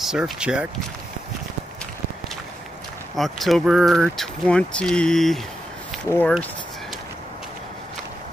surf check. October 24th,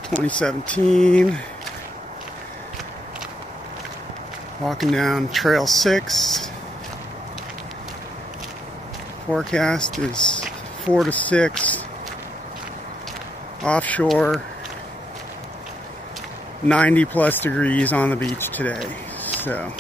2017. Walking down Trail 6. Forecast is 4 to 6. Offshore. 90 plus degrees on the beach today. So.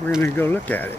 We're going to go look at it.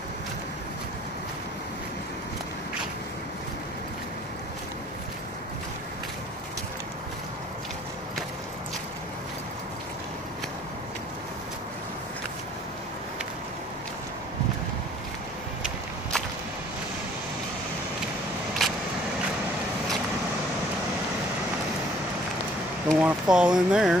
Don't want to fall in there.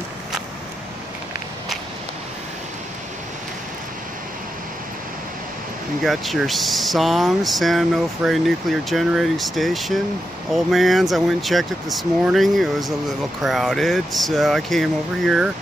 You got your Song San Onofre Nuclear Generating Station. Old man's, I went and checked it this morning. It was a little crowded, so I came over here.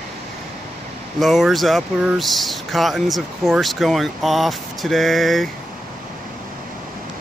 Lowers, uppers, cottons, of course, going off today.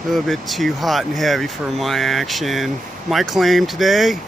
A little bit too hot and heavy for my action. My claim today,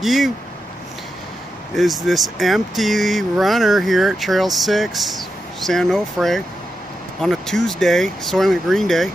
you is this empty runner here at Trail 6, San Onofre, on a Tuesday, Soylent Green Day.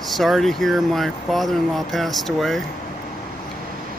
Sorry to hear my father-in-law passed away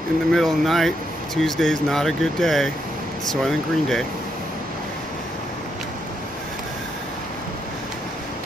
in the middle of the night. Tuesday's not a good day. Soylent Green Day.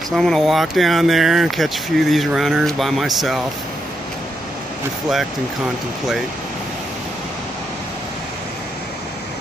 So I'm going to walk down there and catch a few of these runners by myself, reflect and contemplate.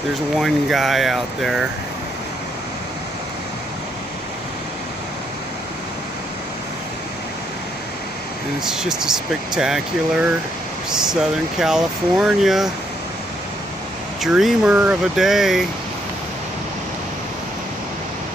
There's one guy out there. And it's just a spectacular Southern California dreamer of a day.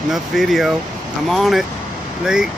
Enough video. I'm on it. Late.